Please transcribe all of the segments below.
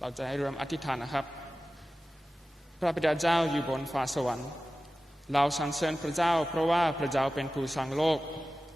เราจะให้รวมอธิษฐานนะครับ พระบิดาเจ้าอยู่บนฟ้าสวรรค์ เราสรรเสริญพระเจ้า เพราะว่าพระเจ้าเป็นผู้สร้างโลก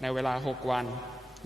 ในเวลาหกวัน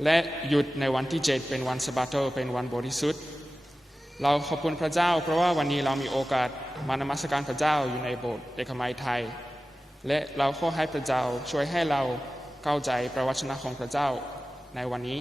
และหยุดในวันที่เจ็ดเป็นวันสะบาโตเป็นวันบริสุทธิ์ เราขอบคุณพระเจ้า เพราะว่าวันนี้เรามีโอกาสมานมัสการพระเจ้าอยู่ในโบสถ์เอกมัยไทย และเราขอให้พระเจ้าช่วยให้เราเข้าใจพระวจนะของพระเจ้าในวันนี้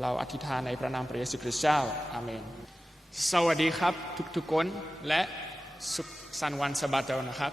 เราอธิษฐานในพระนามพระเยซูคริสต์เจ้า อาเมน สวัสดีครับทุกๆคนและสุขสันต์วันสะบาโตนะครับ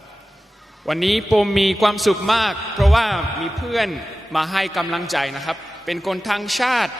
วันนี้ผมมีความสุขมาก เพราะว่ามีเพื่อนมาให้กำลังใจนะครับ เป็นคนทางชาติ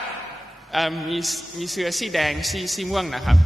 มีมีเสื้อสีแดงสีสีม่วงนะครับ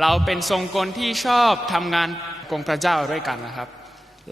เราเป็นทรงคนที่ชอบทำงานกองพระเจ้าด้วยกันนะครับ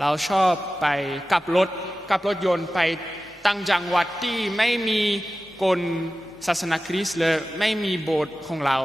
เราชอบไปกับรถกับรถยนต์ไปตั้งจังหวัดที่ไม่มีคนศาสนาคริสต์เลยไม่มีโบสถ์ของเรา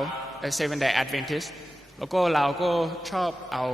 เซเว่นเดย์แอดเวนทิสแล้วก็เราก็ชอบเอา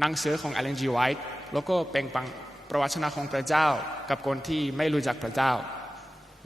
หนังสือของ Ellen G. White แล้วก็เป็นปังประวัติศาของพระเจ้ากับคนที่ไม่รู้จักพระเจ้า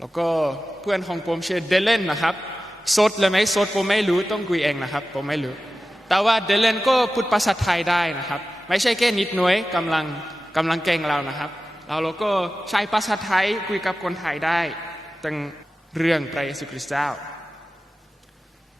แล้วก็เพื่อนของผมชื่อเดเลนนะครับสดเลยไหมสดผมไม่รู้ต้องคุยเองนะครับผมไม่รู้ แต่ว่าเดเลนก็พูดภาษาไทยได้นะครับ ไม่ใช่แค่นิดหน่วยกำลังกำลังเก่งเรานะครับเราเราก็ใช้ภาษาไทยคุยกับคนไทยได้ตั้งเรื่องพระเยซูคริสต์เจ้า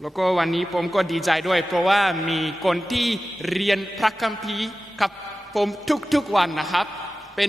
แล้วก็วันนี้ผมก็ดีใจด้วย เพราะว่ามีคนที่เรียนพระคัมภีร์กับผมทุกๆวันนะครับ เป็น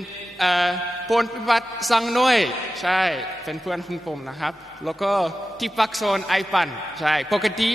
ปนพิบัติสังน้อยใช่เป็นเพื่อนของผมนะครับ แล้วก็ที่ปักโซนไอปันใช่ปกติ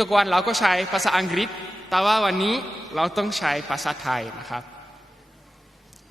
ทุกๆวันเราก็ใช้ภาษาอังกฤษ แต่ว่าวันนี้เราต้องใช้ภาษาไทยนะครับ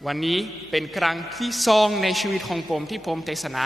วันนี้เป็นครั้งที่สองในชีวิตของผมที่ผมเทศนา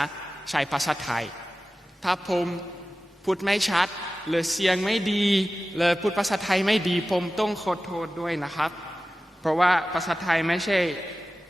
ใช้ภาษาไทย ถ้าผมพูดไม่ชัด หรือเสียงไม่ดีหรือพูดภาษาไทยไม่ดีผมต้องขอโทษด้วยนะครับ เพราะว่าภาษาไทยไม่ใช่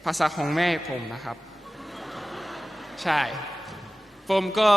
ภาษาของแม่ผมนะครับ ใช่ ผมก็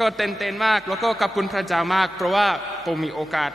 ก็เต้นเต้นมาก แล้วก็ขอบคุณพระเจ้ามาก เพราะว่าผมมีโอกาส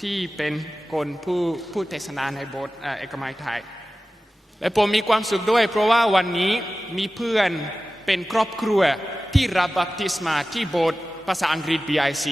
ที่เป็นคนผู้ผู้เทศนาในโบสถ์เอ่อเอกมัยไทย และผมมีความสุขด้วย เพราะว่าวันนี้มีเพื่อนเป็นครอบครัวที่รับบัพติศมาที่โบสถ์ภาษาอังกฤษ BIC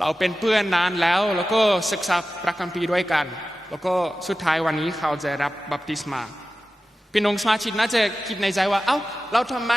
เราเป็นเพื่อนนานแล้ว แล้วก็ศึกษาพระคัมภีร์ด้วยกัน แล้วก็สุดท้ายวันนี้เขาจะรับบัพติศมาพี่น้องสมาชิกน่าจะคิดในใจว่า เอ้า เราทำไม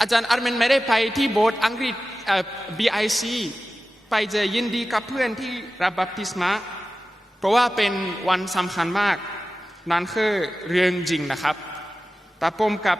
อาจารย์อาร์เมนไม่ได้ไปที่โบสถ์อังกฤษเอ่อ BIC ไปจะยินดีกับเพื่อนที่รับบัพติศมา เพราะว่าเป็นวันสำคัญมาก นั่นคือเรื่องจริงนะครับ แต่ผมกับ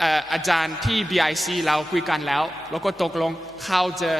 เอ่ออาจารย์ที่ BIC เราคุยกันแล้ว แล้วก็ตกลงเขาจะ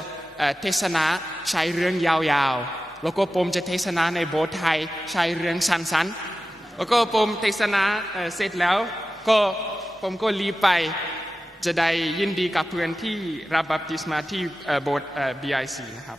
เทศนาใช้เรื่องยาวๆ แล้วก็ผมจะเทศนาในโบสถ์ไทยใช้เรื่องสั้นๆ แล้วก็ผมเทศนาเเสร็จแล้วก็ผมก็รีบไปจะได้ยินดีกับเพื่อนที่รับบัพติศมาที่โบสถ์เอ่อ BIC นะครับ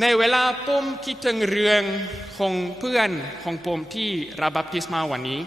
ในเวลาผมคิดถึงเรื่องของเพื่อนของผมที่รับบัพติศมาวันนี้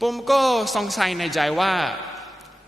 ผมก็สงสัยในใจว่า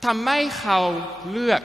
ทำไมเขาเลือก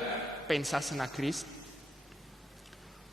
เป็นศาสนาคริสต์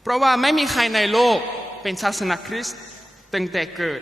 เพราะว่าไม่มีใครในโลกเป็นศาสนาคริสต์ตั้งแต่เกิด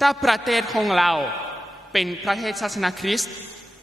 ถ้าประเทศของเราเป็นประเทศศาสนาคริสต์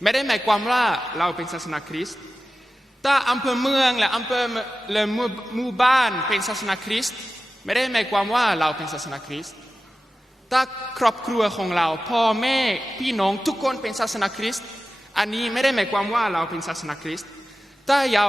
ไม่ได้หมายความว่าเราเป็นศาสนาคริสต์ ถ้าอำเภอเมืองและอำเภอและหมู่หมู่บ้านเป็นศาสนาคริสต์ไม่ได้หมายความว่าเราเป็นศาสนาคริสต์ถ้าครอบครัวของเราพ่อแม่พี่น้องทุกคนเป็นศาสนาคริสต์อันนี้ไม่ได้หมายความว่าเราเป็นศาสนาคริสต์ ถ้าเรา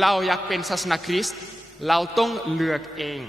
เราอยากเป็นศาสนาคริสต์เราต้องเลือกเอง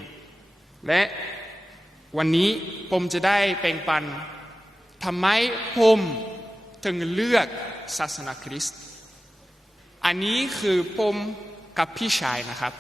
และวันนี้ผมจะได้แบ่งปันทำไมผมถึงเลือกศาสนาคริสต์ อันนี้คือผมกับพี่ชายนะครับ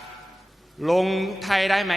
ลงไทยได้ไหม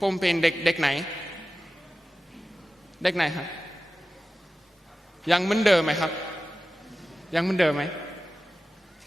ผมเป็นเด็กเด็กไหน เด็กไหนครับ ยังเหมือนเดิมไหมครับ ยังเหมือนเดิมไหม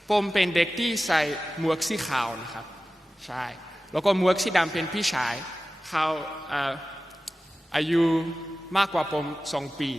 ผมเป็นเด็กที่ใส่หมวกสีขาวนะครับใช่แล้วก็หมวกสีดำเป็นพี่ชายเขาเอ่อายุมากกว่าผมสองปี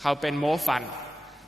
เขาเป็นโมฟัน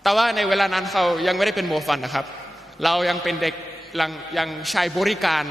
แต่ว่าในเวลานั้นเขายังไม่ได้เป็นโมฟันนะครับ เรายังเป็นเด็กยังยังใช้บริการ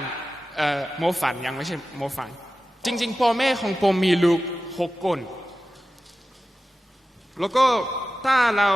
โมฟันยังไม่ใช่โมฟัน จริงๆพ่อแม่ของผมมีลูกหกคน แล้วก็ถ้าเรา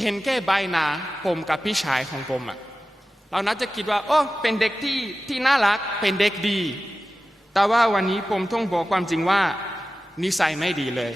เห็นแค่ใบหน้าผมกับพี่ชายของผมอะเราน่าจะคิดว่าโอ้เป็นเด็กที่ที่น่ารักเป็นเด็กดี แต่ว่าวันนี้ผมต้องบอกความจริงว่า นิสัยไม่ดีเลย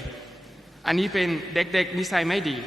อันนี้เป็นเด็กๆนิสัยไม่ดี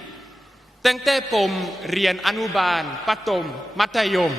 ตั้งแต่ผมเรียนอนุบาลปฐมมัธยม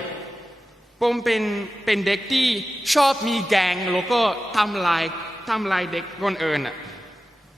ผมเป็นเป็นเด็กที่ชอบมีแกงแล้วก็ทำลายทำลายเด็กคนอื่นอะ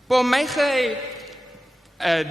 ผมไม่เคย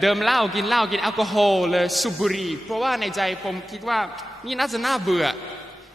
เดิมเหล้ากินเหล้ากินแอลกอฮอล์เลยสูบบุหรี่เพราะว่าในใจผมคิดว่านี่น่าจะน่าเบื่อ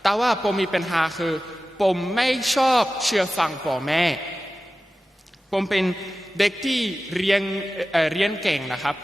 แต่ว่าผมมีปัญหาคือ ผมไม่ชอบเชื่อฟังพ่อแม่ ผมเป็นเด็กที่เรียนเเรียนเก่งนะครับ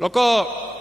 แล้วก็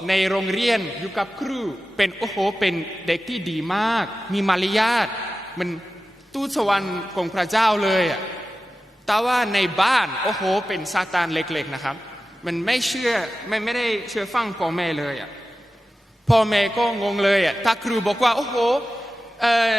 ในโรงเรียนอยู่กับครูเป็นโอ้โหเป็นเด็กที่ดีมาก มีมารยาทมันตู้สวรรค์ของพระเจ้าเลยอะแต่ว่าในบ้านโอ้โหเป็นซาตานเล็กๆนะครับ มันไม่เชื่อไม่ไม่ได้เชื่อฟังพ่อแม่เลยอะพ่อแม่ก็งงเลยอะถ้าครูบอกว่าโอ้โหเอ่อ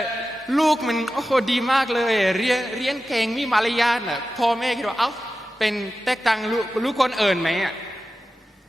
ลูกมันโอ้โหดีมากเลยเรียนเรียนเก่งมีมารยาทอะพ่อแม่คิดว่าเอ้าเป็นแตกต่างลูกลูกคนเอื่นไหมอะ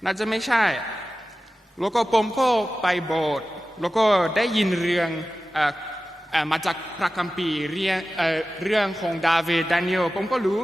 น่าจะไม่ใช่ แล้วก็ผมก็ไปโบสถ์แล้วก็ได้ยินเรื่องเอ่อมาจากพระคัมภีร์เรื่องเรื่องของดาวิดดานิเอลผมก็รู้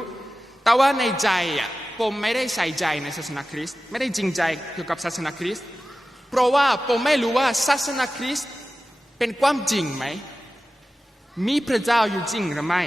แต่ว่าในใจอะ ผมไม่ได้ใส่ใจในศาสนาคริสต์ไม่ได้จริงใจเกี่ยวกับศาสนาคริสต์เพราะว่าผมไม่รู้ว่าศาสนาคริสต์เป็นความจริงไหม มีพระเจ้าอยู่จริงหรือไม่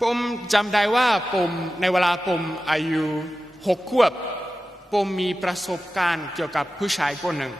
ผมจำได้ว่าผมในเวลาผมอายุหกขวบผมมีประสบการณ์เกี่ยวกับผู้ชายคนหนึ่ง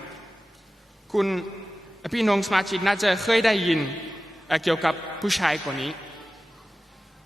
คุณพี่น้องสมาชิกน่าจะเคยได้ยินเเกี่ยวกับผู้ชายคนนี้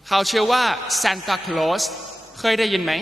เขาเชื่อว่าซานตาคลอส เคยได้ยินไหม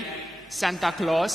ซานตาคลอส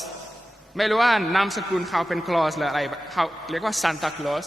ไม่รู้ว่านามสกุลเขาเป็นคลอสหรืออะไรเขาเรียกว่าซานตาคลอส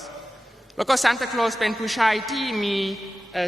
แล้วก็ซานตาคลอสเป็นผู้ชายที่มี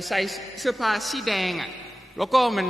ใส่เสื้อผ้าสีแดงอะแล้วก็มัน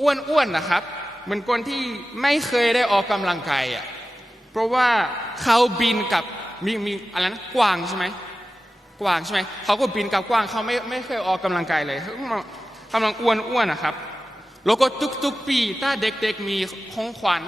อ้วนๆนะครับเหมือนคนที่ไม่เคยได้ออกกำลังกายอะเพราะว่าเขาบินกับมีมีอะไรนะกวางใช่ไหมกวางใช่ไหมเขาก็บินกับกวางเขาไม่ไม่เคยออกกำลังกายเลยเขากำลังอ้วนอ้วนๆนะครับ แล้วก็ทุกๆปีถ้าเด็กๆมีของขวัญ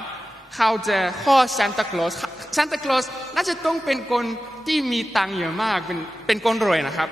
เขาจะข้อซานตาคลอสซานตาคลอสน่าจะต้องเป็นคนที่มีตังค์เยอะมากเป็นเป็นคนรวยนะครับ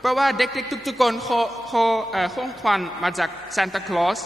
เพราะว่าเด็กๆทุกๆคนขอขอเอ่อของขวัญมาจากซานตาคลอส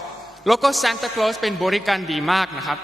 แล้วก็ซานตาคลอสเป็นบริการดีมากนะครับ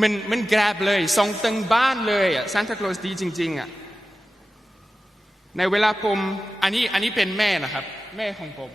มันมันแกรบเลยส่งตึงบ้านเลยซานตาคลอสดีจริงๆอะในเวลาผมอันนี้อันนี้เป็นแม่นะครับ แม่ของผม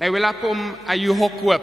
ในเวลาผมอายุหกขวบ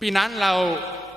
ปีนั้นเรา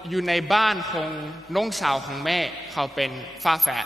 อยู่ในบ้านของน้องสาวของแม่เขาเป็นฟ้าแฝด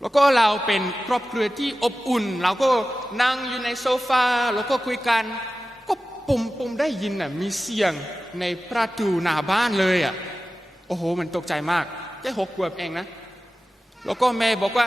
แล้วก็เราเป็นครอบครัวที่อบอุ่น เราก็นั่งอยู่ในโซฟาแล้วก็คุยกัน ก็ปุ่มปุ่มได้ยินอะมีเสียงในประตูหน้าบ้านเลยอะโอ้โห มันตกใจมากแค่หกขวบเองนะ แล้วก็แม่บอกว่า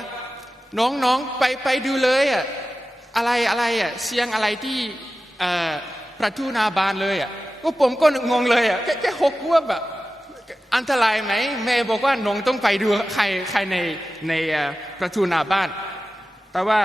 น้องน้องไปไปดูเลยอะอะไรอะไรอะเสียงอะไรที่ประตูหน้าบ้านเลยอะ ก็ผมก็งงเลยอะแค่หกขวบอะอันตรายไหมแม่บอกว่าน้องต้องไปดูใครใครในในประตูหน้าบ้าน แต่ว่า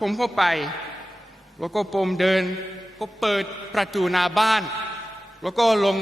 ผมก็ไป แล้วก็ผมเดิน ก็เปิดประตูหน้าบ้าน แล้วก็ลง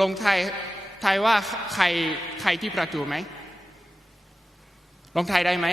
ลงไทายทายว่าใครใครที่ประตูไหมลองทายได้ไหม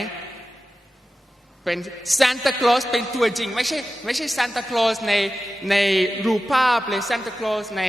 เป็นซานตาคลอสเป็นตัวจริง ไม่ใช่ไม่ใช่ซานตาคลอสในในรูปภาพหรือซานตาคลอสใน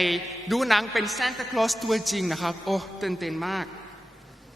ดูหนังเป็นซานตาคลอสตัวจริงนะครับ โอ้ตื่นเต้นมาก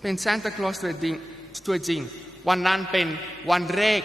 เป็นซานตาคลอสตัวจริงตัวจริง วันนั้นเป็นวันแรก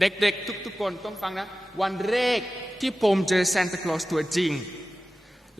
เด็กๆ ทุกๆคนต้องฟังนะ วันแรกที่ผมเจอซานตาคลอสตัวจริง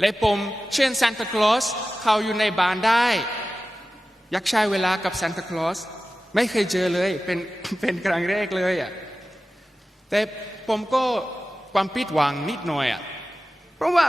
และผมเช่นซานตาคลอสเขาอยู่ในบ้านได้ อยากใช้เวลากับซานตาคลอส ไม่เคยเจอเลยเป็นเป็นครั้งแรกเลยอะแต่ผมก็ความผิดหวังนิดหน่อยอะเพราะว่า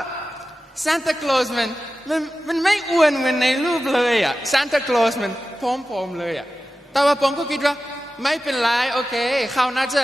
ซานตาคลอสมันมันมันไม่อ้วนเหมือนในรูปเลยอะซานตาคลอสมันผอมๆเลยอะแต่ว่าผมก็คิดว่าไม่เป็นไรโอเคเขาน่าจะ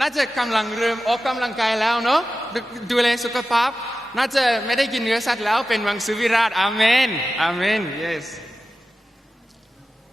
น่าจะกำลังเริ่มออกกำลังกายแล้วเนาะดดูแลสุขภาพ น่าจะไม่ได้กินเนื้อสัตว์แล้วเป็นวังสุวิราชอาเมนอาเมน yes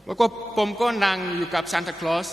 แล้วก็ผมก็นั่งอยู่กับซานตาคลอส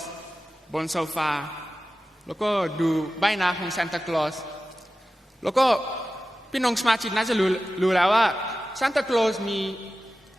บนโซฟา แล้วก็ดูใบหน้าของซานตาคลอสแล้วก็พี่น้องสมาชิกน่าจะรู้รู้แล้วว่าซานตาคลอสมี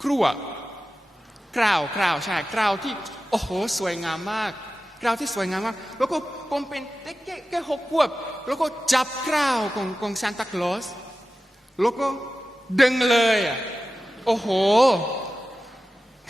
ครัวกราวกราวใช่กราวที่โอ้โหสวยงามมากกราวที่สวยงามมาก แล้วก็ผมเป็นเด็กแค่แค่หกขวบ แล้วก็จับกราวของของซานตาคลอสแล้วก็ดึงเลยอะโอ้โห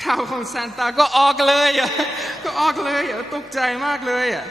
ข่าวของซานตาก็ออกเลยอะก็ออกเลยอะตกใจมากเลยอะ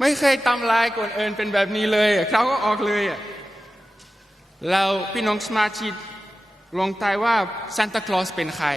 ไม่เคยทำลายคนอื่นเป็นแบบนี้เลยอะเขาก็ออกเลยอะแล้วพี่น้องสมาชิกลงใต้ว่าซานตาคลอสเป็นใคร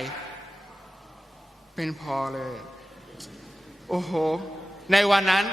เป็นพอเลย โอ้โห ในวันนั้น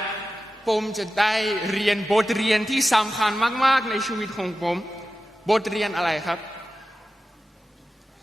ผมจะได้เรียนบทเรียนที่สำคัญมาก ๆ ในชีวิตของผม บทเรียนอะไรครับ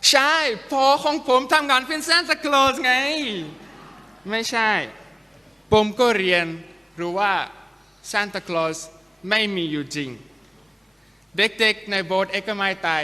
ใช่ พอของผมทำงานเป็นซานตาคลอสไง ไม่ใช่ ผมก็เรียนรู้ว่าซานตาคลอสไม่มีอยู่จริง เด็กๆในโบสถ์เอกมัยตาย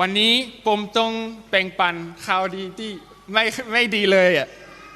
วันนี้ผมต้องแบ่งปันข่าวดีที่ไม่ไม่ดีเลยอะ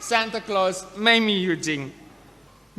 ซานตาคลอสไม่มีอยู่จริง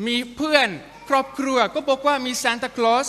มีเพื่อนครอบครัวก็บอกว่ามีซานตาคลอส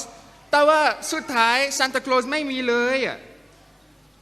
แต่ว่าสุดท้ายซานตาคลอสไม่มีเลยอะ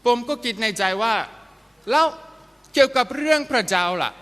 ผมก็คิดในใจว่า แล้วเกี่ยวกับเรื่องพระเจ้าล่ะ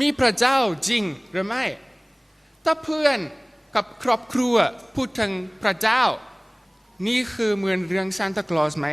มีพระเจ้าจริงหรือไม่ ถ้าเพื่อนกับครอบครัวพูดถึงพระเจ้า นี่คือเหมือนเรื่องซานตาคลอสไหม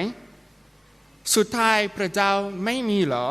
สุดท้ายพระเจ้าไม่มีเหรอ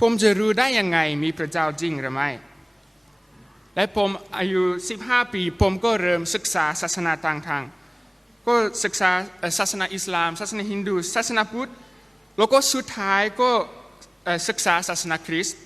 ผมจะรู้ได้ยังไงมีพระเจ้าจริงหรือไม่ และผมอายุ 15 ปี ผมก็เริ่มศึกษาศาสนาต่างๆ ก็ศึกษาศาสนาอิสลาม ศาสนาฮินดู ศาสนาพุทธ แล้วก็สุดท้ายก็ศึกษาศาสนาคริสต์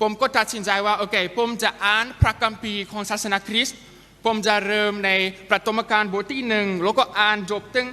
ผมก็ตัดสินใจว่าโอเค ผมจะอ่านพระคัมภีร์ของศาสนาคริสต์ ผมจะเริ่มในประตมกาลบทที่หนึ่งแล้วก็อ่านจบถึง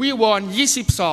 วิวรณ์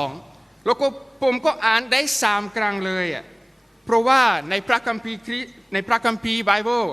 22 แล้วก็ผมก็อ่านได้สามครั้งเลยอะ เพราะว่าในพระคัมภีร์ในพระคัมภีร์ไบเบิล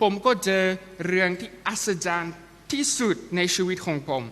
ผมก็เจอเรื่องที่อัศจรรย์ที่สุดในชีวิตของผม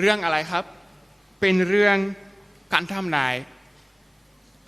เรื่องอะไรครับ เป็นเรื่องการทำนาย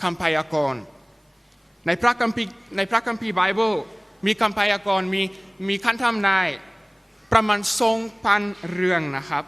คำพยากรณ์ในพระคัมภีร์ในพระคัมภีร์ไบเบิลมีคำพยากรณ์มีมีคันทำนายประมาณทรงพันเรื่องนะครับ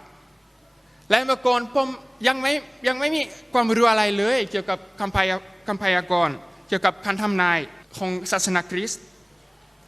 และเมื่อก่อนผมยังไม่ยังไม่มีความรู้อะไรเลย เกี่ยวกับคำพยาคำพยากรณ์เกี่ยวกับคันทำนายของศาสนาคริสต์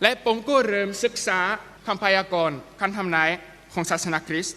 และผมก็เริ่มศึกษาคำพยากรณ์คันทำนายของศาสนาคริสต์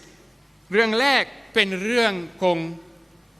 เรื่องแรกเป็นเรื่องของ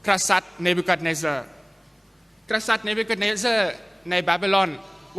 กษัตริย์เนบูคัดเนเซัรกษัตริย์เนบูคัดเนเซอร์ในบาบิลอน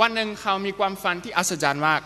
วันหนึ่งเขามีความฝันที่อัศจรรย์มาก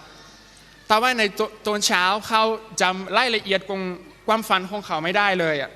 แต่ว่าในตอนเช้าเขาจำรายละเอียดของความฝันของเขาไม่ได้เลยอะ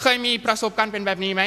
เคยมีประสบการณ์เป็นแบบนี้ไหม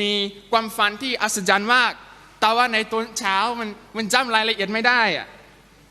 มีความฝันที่อัศจรรย์มาก แต่ว่าในตอนเช้ามันมันจำรายละเอียดไม่ได้อะ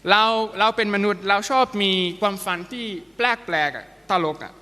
เราเราเป็นมนุษย์เราชอบมีความฝันที่แปลกแปลกอะตลกอะ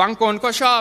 บางคนก็ชอบ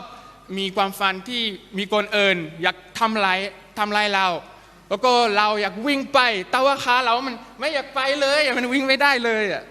มีความฝันที่มีคนเอินอยากทำลายทำลายเรา แล้วก็เราอยากวิ่งไป แต่ว่าขาเรามันไม่อยากไปเลยอะมันวิ่งไม่ได้เลยอะ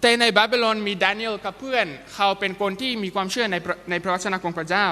แต่ในบาบิโลนมีดานิเอลกับเพื่อน เขาเป็นคนที่มีความเชื่อในในพระวจนะของพระเจ้า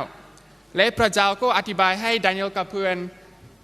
และพระเจ้าก็อธิบายให้ดานิเอลกับเพื่อน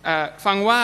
อฟังว่า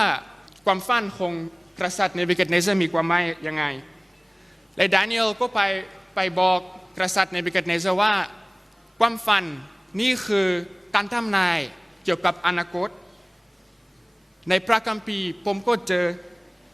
ความฝันของกษัตริย์เนบิเกตเนเซอร์มีความหมายยังไง และดานิเอลก็ไปไปบอกกษัตริย์เนบิเกตเนเซอร์ว่า ความฝันนี่คือการทำนายเกี่ยวกับอนาคต ในพระคัมภีร์ผมก็เจอ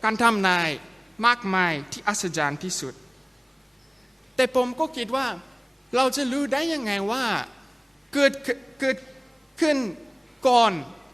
การทำนายมากมายที่อัศจรรย์ที่สุด แต่ผมก็คิดว่าเราจะรู้ได้ยังไงว่าเกิดเกิดขึ้นก่อน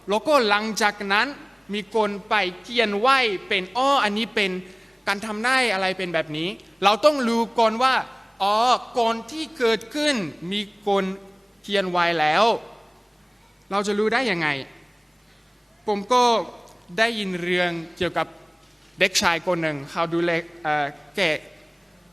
แล้วก็หลังจากนั้นมีคนไปเขียนไว้เป็นอ้ออันนี้เป็นการทำนายอะไรเป็นแบบนี้ เราต้องรู้ก่อนว่า อ๋อก่อนที่เกิดขึ้นมีคนเขียนไว้แล้ว เราจะรู้ได้ยังไง ผมก็ได้ยินเรื่องเกี่ยวกับเด็กชายคนหนึ่ง เขาดูแลแกะ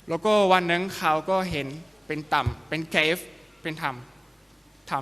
แล้วก็วันหนึ่งเขาก็เห็นเป็นต่ำเป็นเคฟเป็นถ้ำถ้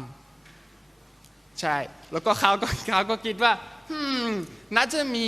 ำใช่ แล้วก็เขาก็เขาก็คิดว่าฮึมน่าจะมี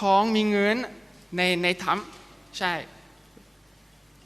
ท้องมีเงินในในถ้ำใช่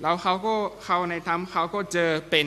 แล้วเขาก็เข้าในถ้ำเขาก็เจอเป็น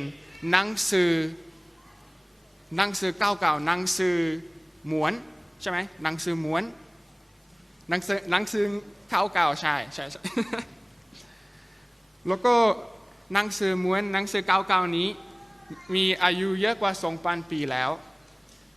หนังสือหนังสือเก่าๆหนังสือหมวนใช่ไหมหนังสือหมวนหนังสือหนังสือเก่าๆใช่ใช่ใช่แล้วก็หนังสือม้วนหนังสือเก่าๆนี้ มีอายุเยอะกว่า 2,000 ปีแล้ว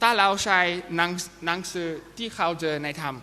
ถ้าเราใช้หนังหนังสือที่เขาเจอในธรรม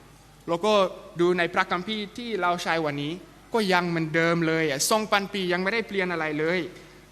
แล้วก็ดูในพระคัมภีร์ที่เราใช้วันนี้ ก็ยังเหมือนเดิมเลยอะสองพันปียังไม่ได้เปลี่ยนอะไรเลย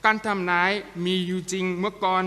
การทำนายมีอยู่จริงเมื่อก่อน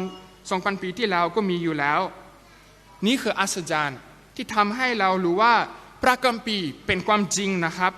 สองพันปีที่แล้วก็มีอยู่แล้ว นี่คืออัศจรรย์ที่ทำให้เรารู้ว่าพระคัมภีเป็นความจริงนะครับ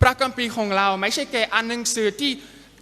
พระคัมภีของเราไม่ใช่แค่อ่านหนังสือที่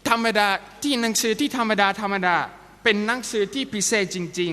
ธรรมดาที่หนังสือที่ธรรมดาธรรมดา เป็นหนังสือที่พิเศษจริง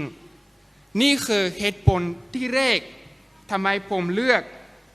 ๆ นี่คือเหตุผลที่แรกทำไมผมเลือก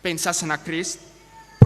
เป็นศาสนาคริสต์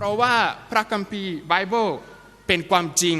ราะว่าพระคัมภีร์ไบเบิลเป็นความจริง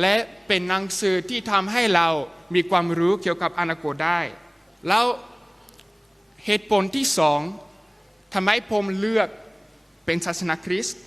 และเป็นหนังสือที่ทำให้เรามีความรู้เกี่ยวกับอนาคตได้ แล้วเหตุผลที่สองทำไมผมเลือกเป็นศาสนาคริสต์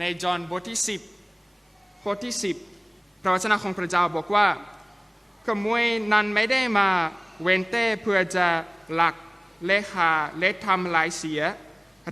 ในจอห์นบทที่ 10ข้อที่ 10 พระวจนะของพระเจ้าบอกว่าขโมยนั้นไม่ได้มาเว้นแต่เพื่อจะหลักและหาและทำลายเสีย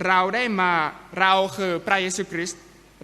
เราได้มาเราคือพระเยซูคริสต์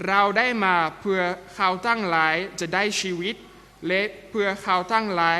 เราได้มาเพื่อเขาตั้งหลายจะได้ชีวิต และเพื่อเขาตั้งหลาย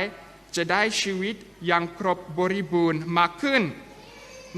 จะได้ชีวิตอย่างครบบริบูรณ์มากขึ้น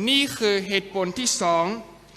นี่คือเหตุผลที่สอง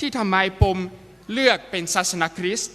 ที่ทำไมผมเลือกเป็นศาสนาคริสต์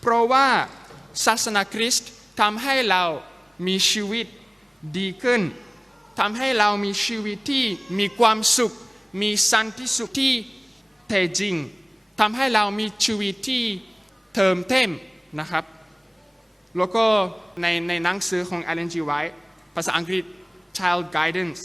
เพราะว่าศาสนาคริสต์ทำให้เรามีชีวิตดีขึ้นทำให้เรามีชีวิตที่มีความสุข มีสันติสุขที่ แท้จริงทำให้เรามีชีวิตที่เติมเต็มนะครับ แล้วก็ในในหนังสือของ Ellen G. White ภาษาอังกฤษ Child Guidance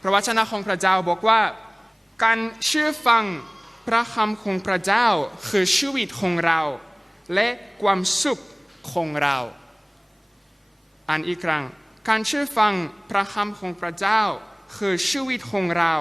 พระวจนะของพระเจ้าบอกว่า การเชื่อฟังพระคำของพระเจ้าคือชีวิตของเรา และความสุขของเรา อ่านอีกครั้ง การเชื่อฟังพระคำของพระเจ้า คือชีวิตของเรา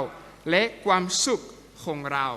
และความสุขของเรา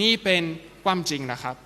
นี่เป็นความจริงนะครับ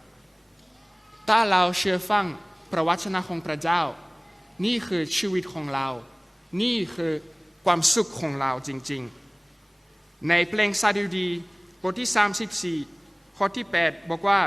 ถ้าเราเชื่อฟังพระวจนะของพระเจ้า นี่คือชีวิตของเรา นี่คือความสุขของเราจริงๆ ในเพลงซาดิวดีบทที่ 34 ข้อที่ 8 บอกว่า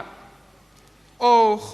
โอ้โค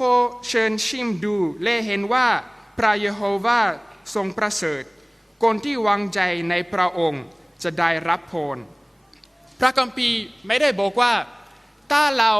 เชิญชิมดูและเห็นว่าพระเยโฮวาทรงประเสริฐ คนที่วางใจในพระองค์จะได้รับพรพระคัมภีร์ไม่ได้บอกว่า ถ้าเรา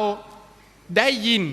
ได้ยิน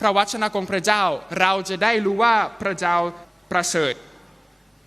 พระวจนะของพระเจ้า เราจะได้รู้ว่าพระเจ้าประเสริฐ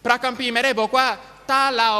พระคัมภีร์ไม่ได้บอกว่าถ้าเรา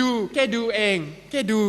ดูแค่ดูเองแค่ดู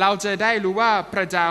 เราจะได้รู้ว่าพระเจ้า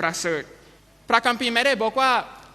ประเสริฐ พระคัมภีร์ไม่ได้บอกว่า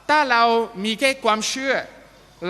ถ้าเรามีแค่ความเชื่อ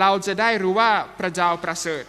เราจะได้รู้ว่าพระเจ้าประเสริฐ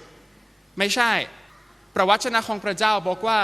ไม่ใช่ พระวจนะของพระเจ้าบอกว่า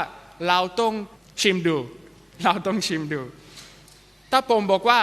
เราต้องชิมดู เราต้องชิมดู ถ้าผมบอกว่า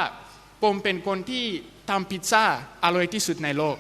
ผมเป็นคนที่ทำพิซซ่าอร่อยที่สุดในโลก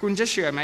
คุณจะเชื่อไหม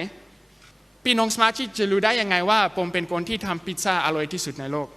พี่น้องสมาชิกจะรู้ได้ยังไงว่าผมเป็นคนที่ทำพิซซ่าอร่อยที่สุดในโลก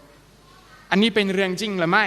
อันนี้เป็นเรื่องจริงหรือไม่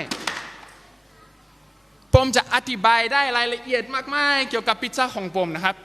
ผมจะอธิบายได้รายละเอียดมากๆเกี่ยวกับพิซซ่าของผมนะครับ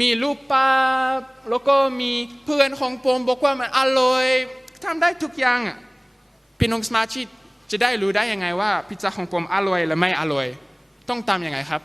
มีรูปปลาแล้วก็มีเพื่อนของผมบอกว่ามันอร่อยทำได้ทุกอย่างอะพี่น้องสมาชิก จะได้รู้ได้ยังไงว่าพิซซ่าของผมอร่อยหรือไม่อร่อย ต้องทำยังไงครับ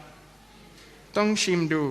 ต้องชิมดู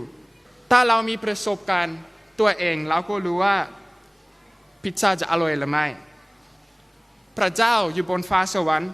ถ้าเรามีประสบการณ์ตัวเองเราก็รู้ว่าพิซซ่าจะอร่อยหรือไม่ พระเจ้าอยู่บนฟ้าสวรรค์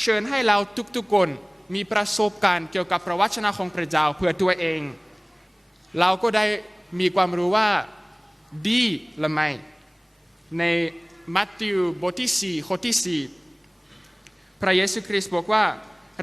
เชิญให้เราทุกๆคนมีประสบการณ์เกี่ยวกับพระวจนะของพระเจ้าเพื่อตัวเอง เราก็ได้มีความรู้ว่าดีหรือไม่ ในมัทธิวบทที่4ข้อที่4 ระเยซูคริสต์บอกว่า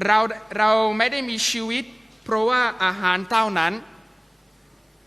เราเราไม่ได้มีชีวิต เพราะว่าอาหารเท่านั้น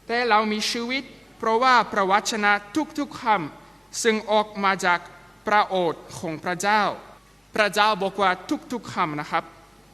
แต่เรามีชีวิต เพราะว่าพระวจนะทุกๆคำซึ่งออกมาจากพระโอษฐ์ของพระเจ้า พระเจ้าบอกว่าทุกๆคำนะครับ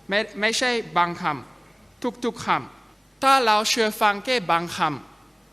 ไม่ไม่ใช่บางคำทุกๆคำถ้าเราเชื่อฟังแค่บางค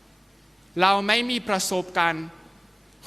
ำเราไม่มีประสบการณ์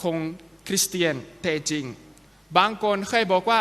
ของคริสเตียนแท้จริง บางคนเคยบอกว่า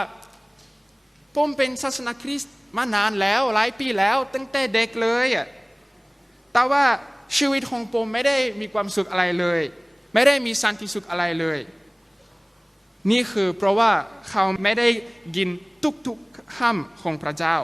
ผมเป็นศาสนาคริสต์มานานแล้วหลายปีแล้ว ตั้งแต่เด็กเลยอะแต่ว่าชีวิตของผมไม่ได้มีความสุขอะไรเลย ไม่ได้มีสันติสุขอะไรเลย นี่คือเพราะว่าเขาไม่ได้กินทุกๆคำของพระเจ้า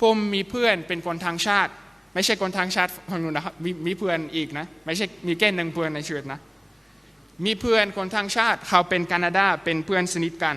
ผมมีเพื่อนเป็นคนทางชาติ ไม่ใช่คนทางชาติฝั่งนูนนะครับมมีเพื่อนอีกนะไม่ใช่มีแค่หนึ่งเพื่อนในชีวิตนะ มีเพื่อนคนทางชาติเขาเป็นแคนาดาเป็นเพื่อนสนิทกัน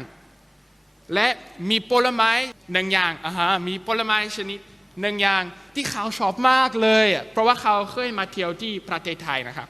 และมีผลไม้หนึ่งอย่างอ่าฮะมีผลไม้ชนิดหนึ่งอย่างที่เขาชอบมากเลยอะเพราะว่าเขาเคยมาเที่ยวที่ประเทศไทยนะครับ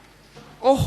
โอ้โห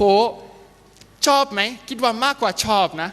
ชอบไหม คิดว่ามากกว่าชอบนะ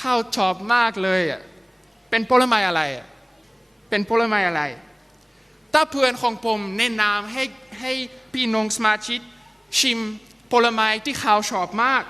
เขาชอบมากเลยอะเป็นผลไม้อะไรอะเป็นผลไม้อะไร ถ้าเพื่อนของผมแนะนำให้ให้พี่น้องสมาชิกชิมผลไม้ที่เขาชอบมาก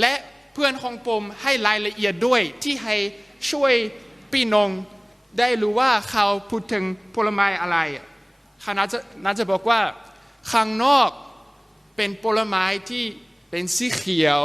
และเพื่อนของผมให้รายละเอียดด้วยที่ให้ ช่วยพี่น้องได้รู้ว่าเขาพูดถึงผลไม้อะไรเขาน่าจะน่าจะบอกว่าข้างนอกเป็นผลไม้ที่เป็นสีเขียว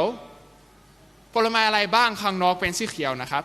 ผลไม้อะไรบ้างข้างนอกเป็นสีเขียวนะครับ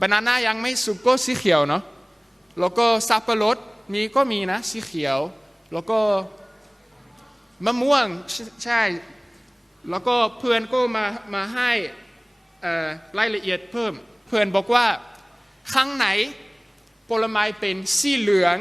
บานาน่ายังไม่สุกก็สีเขียวเนาะแล้วก็สับปะรดมีก็มีนะสีเขียว แล้วก็มะม่วงใช่ แล้วก็เพื่อนก็มามาให้รายละเอียดเพิ่ม เพื่อนบอกว่าข้างไหนผลไม้เป็นสีเหลือง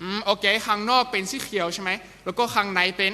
อืมโอเคข้างนอกเป็นสีเขียวใช่ไหมแล้วก็ข้างในเป็น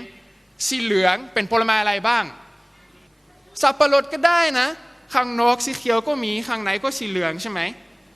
สีเหลืองเป็นผลไม้อะไรบ้าง สับปะรดก็ได้นะ ข้างนอกสีเขียวก็มีข้างในก็สีเหลืองใช่ไหม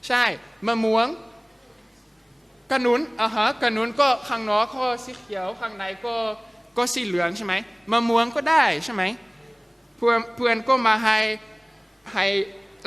ใช่มะม่วงกระนุนอะฮะกระนุนก็ข้างนอกก็สีเขียวข้างในก็ก็สีเหลืองใช่ไหมมะม่วงก็ได้ใช่ไหมเพื่อนเพื่อนก็มาให้ให้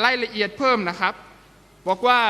รายละเอียดเพิ่มนะครับ บอกว่า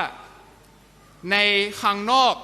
ในข้างนอก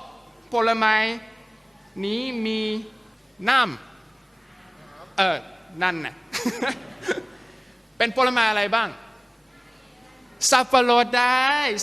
ผลไม้นี้มีน้ำเออนั่นน่ะเป็นผลไม้อะไรบ้าง สับปะรดได้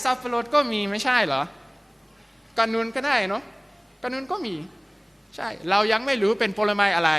สับปะรดก็มีไม่ใช่เหรอกระนุนก็ได้เนาะกระนุนก็มี ใช่ เรายังไม่รู้เป็นผลไม้อะไร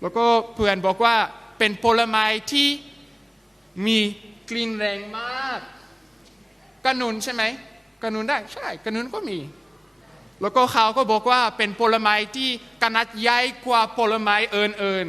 แล้วก็เพื่อนบอกว่าเป็นผลไม้ที่ มีกลิ่นแรงมากกระนุนใช่ไหมกระนุนได้ใช่กระนุนก็มี แล้วก็เขาก็บอกว่าเป็นผลไม้ที่ขนาดใหญ่กว่าผลไม้เอิญ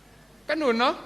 ๆกระนุนเนาะ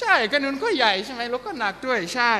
ใช่กระนุนก็ใหญ่ใช่ไหมแล้วก็หนักด้วยใช่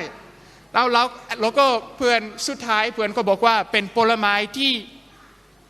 แล้วแล้วแล้วก็เพื่อนสุดท้ายเพื่อนก็บอกว่าเป็นผลไม้ที่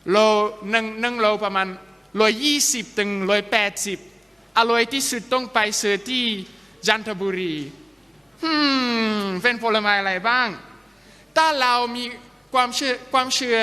โลหนึ่งหนึ่งโลประมาณร้อยยี่สิบถึงร้อยแปดสิบอร่อยที่สุดต้องไปซื้อที่จันทบุรี ฮึมเป็นผลไม้อะไรบ้าง ถ้าเรามีความเชื่อความเชื่อ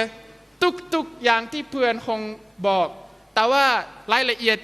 ทุกทุกอย่างที่เพื่อนคงบอก แต่ว่ารายละเอียด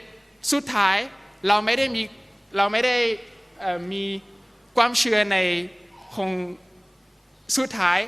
สุดท้ายเราไม่ได้มีเราไม่ได้มีความเชื่อในคงสุดท้าย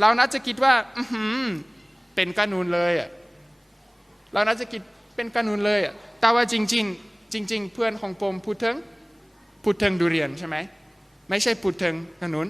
เราน่าจะคิดว่าอืเป็นกานูนเลยอะเราน่าจะคิดเป็นกานูนเลยอะแต่ว่าจริง ๆ จริง ๆ เพื่อนของผมพูดถึงพูดถึงดุเรียนใช่ไหม ไม่ใช่พูดถึงกานูน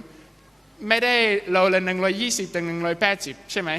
ไม่ได้โลละหนึ่งร้อยยี่สิบถึงหนึ่งร้อยแปดสิบใช่ไหม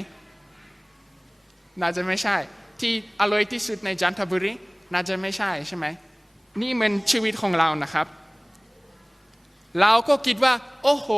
น่าจะไม่ใช่ ที่อร่อยที่สุดในจันทบุรีน่าจะไม่ใช่ใช่ไหมนี่เหมือนชีวิตของเรานะครับ เราก็คิดว่า โอ้โห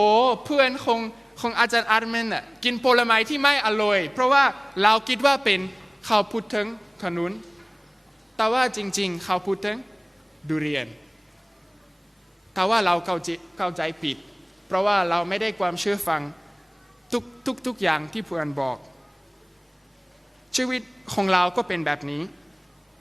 เพื่อนของของอาจารย์อาร์เมนน่ะกินผลไม้ที่ไม่อร่อย เพราะว่าเราคิดว่าเป็นเขาวพูดถึงขนุน แต่ว่าจริงๆเขาวพูดถึงดุเรียน แต่ว่าเราเข้าใจเข้าใจผิด เพราะว่าเราไม่ได้ความเชื่อฟังทุกทุกทุกอย่างที่เพื่อนบอก ชีวิตของเราก็เป็นแบบนี้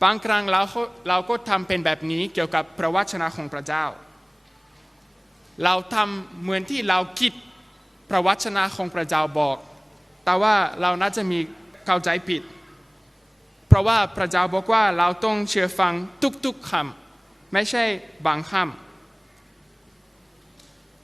บางครั้งเราก็เราก็ทำเป็นแบบนี้เกี่ยวกับพระวจนะของพระเจ้า เราทำเหมือนที่เราคิดพระวจนะของพระเจ้าบอก แต่ว่าเราน่าจะมีเข้าใจผิด เพราะว่าพระเจ้าบอกว่าเราต้องเชื่อฟังทุกๆคำไม่ใช่บางคำ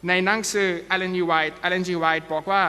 ในหนังสือ Ellen G. White Ellen G. White บอกว่า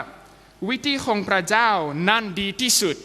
วิธีของพระเจ้านั่นดีที่สุด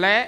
และ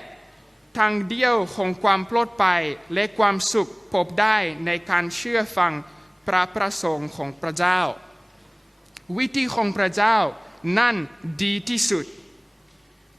ทางเดียวของความปลอดภัยและความสุขพบได้ในการเชื่อฟังพระประสงค์ของพระเจ้า วิธีของพระเจ้านั่นดีที่สุด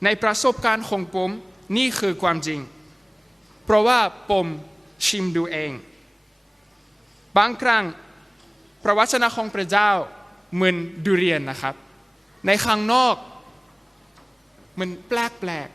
ในประสบการณ์ของผมนี่คือความจริง เพราะว่าผมชิมดูเอง บางครั้ง พระวจนะของพระเจ้าเหมือนดุเรียนนะครับ ในข้างนอกมันแปลกแปลก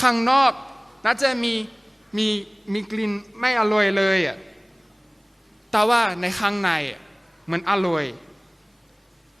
ข้างนอกน่าจะมีมีมีกลิ่นไม่อร่อยเลยอะแต่ว่าในข้างในมันอร่อย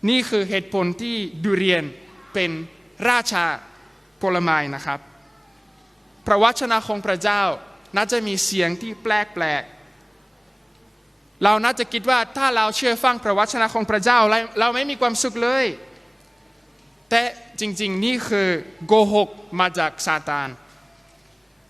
นี่คือเหตุผลที่ดุเรียนเป็นราชาผลไม้นะครับ พระวจนะของพระเจ้าน่าจะมีเสียงที่แปลกแปลก เราน่าจะคิดว่าถ้าเราเชื่อฟังพระวจนะของพระเจ้าเราไม่มีความสุขเลย แต่จริงๆนี่คือโกหกมาจากซาตาน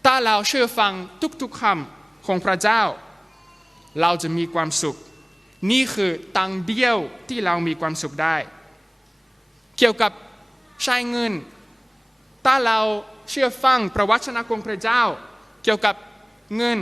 ถ้าเราเชื่อฟังทุกๆคำของพระเจ้า เราจะมีความสุข นี่คือตังเดียวที่เรามีความสุขได้ เกี่ยวกับใช้เงิน ถ้าเราเชื่อฟังประวัตินาของพระเจ้า เกี่ยวกับเงิน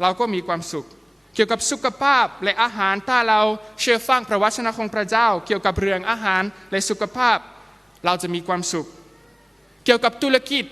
เราก็มีความสุข เกี่ยวกับสุขภาพและอาหารถ้าเราเชื่อฟังประวัตินาของพระเจ้า เกี่ยวกับเรื่องอาหารและสุขภาพ เราจะมีความสุข เกี่ยวกับธุรกิจ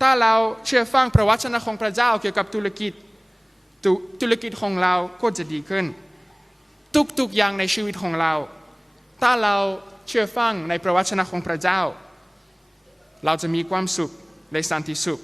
ถ้าเราเชื่อฟังประวัตินาของพระเจ้า เกี่ยวกับธุรกิจธุรกิจของเราก็จะดีขึ้น ทุกๆอย่างในชีวิตของเรา ถ้าเราเชื่อฟังในประวัตินาของพระเจ้า เราจะมีความสุขและสันติสุข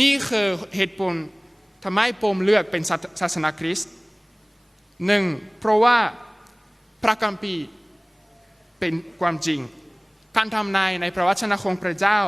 นี่คือเหตุผลทำไมผมเลือกเป็นศาสนาคริสต์ หนึ่งเพราะว่าพระคัมภีร์เป็นความจริง การทำนายในประวัตินาของพระเจ้า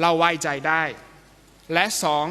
เราไว้ใจได้ และสอง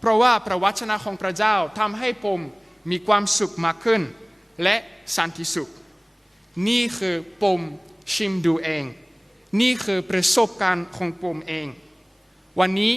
เพราะว่าประวัตินาของพระเจ้าทำให้ผมมีความสุขมากขึ้น และสันติสุข นี่คือผมชิมดูเอง นี่คือประสบการณ์ของผมเอง วันนี้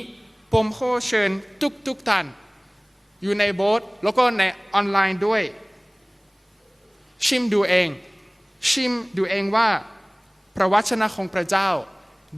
ผมขอเชิญทุกทุกท่านอยู่ในโบสถ์แล้วก็ในออนไลน์ด้วย ชิมดูเอง ชิมดูเองว่าประวัตินาของพระเจ้า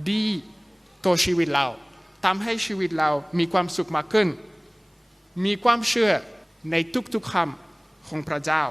ดีต่อชีวิตเราทำให้ชีวิตเรามีความสุขมากขึ้น มีความเชื่อในทุกๆคำของพระเจ้า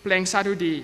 เพลงสาดุดี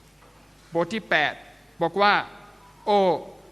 34 บทที่ 8 บอกว่า โอ้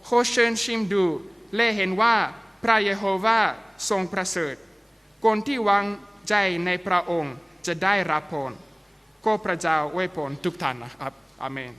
ขอเชิญชิมดูและเห็นว่าพระเยโฮวาทรงประเสริฐ คนที่วางใจในพระองค์จะได้รับพร ก็พระเจ้าอวยพรทุกท่านนะครับอาเมน